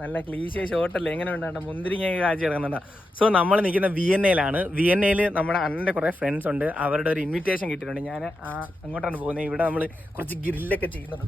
നല്ല ക്ലീശിയ ഷോട്ടല്ലേ? എങ്ങനെ ഉണ്ടാകണ്ട മുന്തിരിങ്ങയൊക്കെ കാഴ്ച കിടക്കുന്നുണ്ടോ? സോ നമ്മൾ നിൽക്കുന്ന വി എൻ എയിലാണ് വി എൻ എയിൽ നമ്മുടെ അണ്ണന്റെ കുറേ ഫ്രണ്ട്സ് ഉണ്ട്. അവരുടെ ഒരു ഇൻവിറ്റേഷൻ കിട്ടിയിട്ടുണ്ട്. ഞാൻ ആ അങ്ങോട്ടാണ് പോകുന്നത്. ഇവിടെ നമ്മൾ കുറച്ച് ഗ്രില്ലൊക്കെ ചെയ്യുന്നുണ്ട്.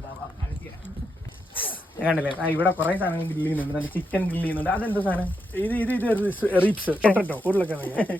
കണ്ടില്ലേ? ആ ഇവിടെ കുറേ സാധനങ്ങൾ ഗ്രില്ല് ചെയ്യുന്നുണ്ട്. ചിക്കൻ ഗ്രില്ല് ചെയ്യുന്നുണ്ട്. അതെന്താ സാധനം? ഇത് ഇത് ഇത് റിപ്സ് പൊട്ടറ്റോ ഉരുളക്കിഴങ്ങ്.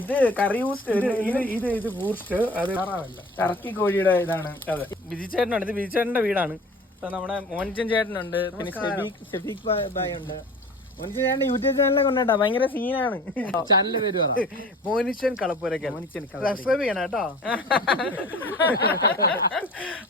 ഇത് കറി ഊസ്റ്റ് ഇത് ഇത് ഇത് ബൂസ്റ്റ് അത് കറക്കി കോഴിയുടെ ഇതാണ്. അതെ. ബിജിച്ചേട്ടനുണ്ട് ഇത് ബിജിച്ചേട്ടന്റെ വീടാണ്. നമ്മുടെ മോനിച്ചൻ ചേട്ടനുണ്ട്. പിന്നെ ഷെഫീഖ് ഷെഫീഖ് ബായ് ഉണ്ട് മോനിച്ചൻ ചേട്ടൻ യൂട്യൂബ് ചാനലൊക്കെ ഉണ്ടാ ഭയങ്കര സീനാണ് ചാനൽ വരുവാ മോനിച്ചൻ കളപ്പുരക്കൽ. മോനിച്ചൻ സബ്സ്ക്രൈബ് ചെയ്യണം കേട്ടോ.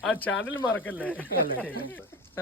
ആ ചാനൽ മറക്കല്ലേ?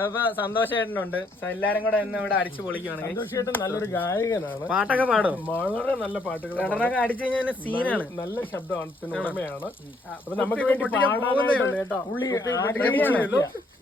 അപ്പൊ സന്തോഷേട്ടനുണ്ട് എല്ലാരും കൂടെ ഇന്ന് ഇവിടെ അടിച്ചു പൊളിക്കുകയാണ് സന്തോഷേട്ടൻ നല്ലൊരു ഗായകനാണ്. പാട്ടൊക്കെ പാടും. വളരെ നല്ല പാട്ടുകൾ നടനൊക്കെ അടിച്ചു കഴിഞ്ഞാൽ സീനാണ് നല്ല ശബ്ദമാണ് ഉടമയാണ് അപ്പൊ നമുക്ക് വേണ്ടി ആഗ്രഹിച്ചില്ല. പുള്ളി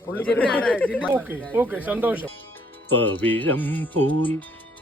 ഓക്കെ ഓക്കെ സന്തോഷം. പവിഴം പോൽ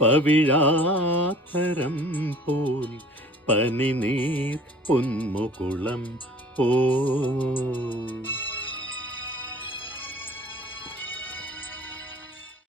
പവിഴാത്തരം പോൽ പനിനീർ പൊന്മുകുളം പോ